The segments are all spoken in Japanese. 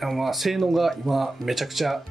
まあ、性能が今めちゃくちゃ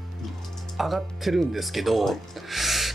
上がってるんですけど、はい、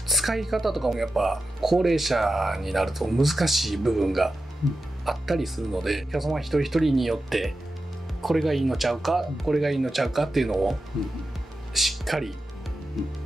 使い方とかもやっぱ高齢者になると難しい部分があったりするので、お客様一人一人によってこれがいいのちゃうかこれがいいのちゃうかっていうのをしっかり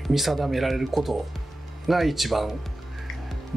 見定められることが一番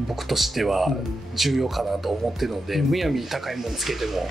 僕としては重要かなと思ってるので、むやみに高いものつけても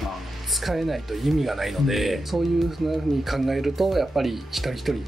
使えないと意味がないので、そういうふうに考えるとやっぱり一人一人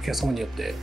お客様によって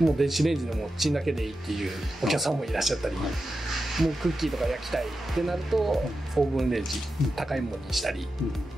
もう電子レンジでもチンだけでいいっていうお客様もいらっしゃったり、もうクッキーとか焼きたいってなるとオーブンレンジ高いものにしたり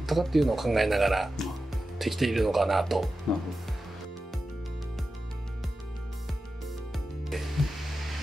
とかっていうのを考えながらできているのかなと。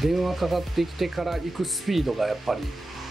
電話かかってきてから行くスピードがやっぱり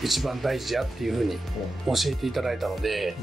一番大事やっていうふうに教えていただいたので、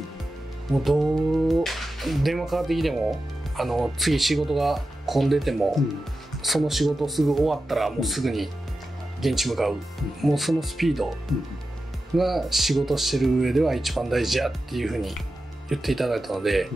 もうどう電話かかってきてもあの次仕事が混んでても、その仕事すぐ終わったらもうすぐに現地向かう、もうそのスピードが仕事してる上では一番大事やっていうふうに言っていただいたので、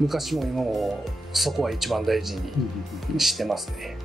昔も今もそこは一番大事にしてますね。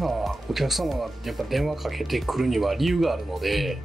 まあ、お客様がやっぱ電話かけてくるには理由があるので、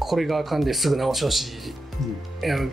これがあかんですぐ直してほしい、うん、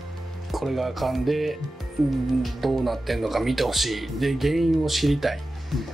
これがあかんで、うん、どうなってんのか見てほしい。で原因を知りたい、うん、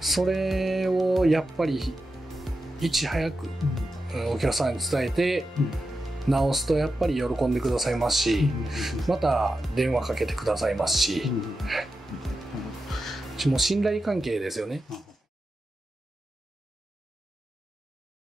それをやっぱりいち早く、お客さんに伝えて、直すとやっぱり喜んでくださいますし、また電話かけてくださいますし、も信頼関係ですよね。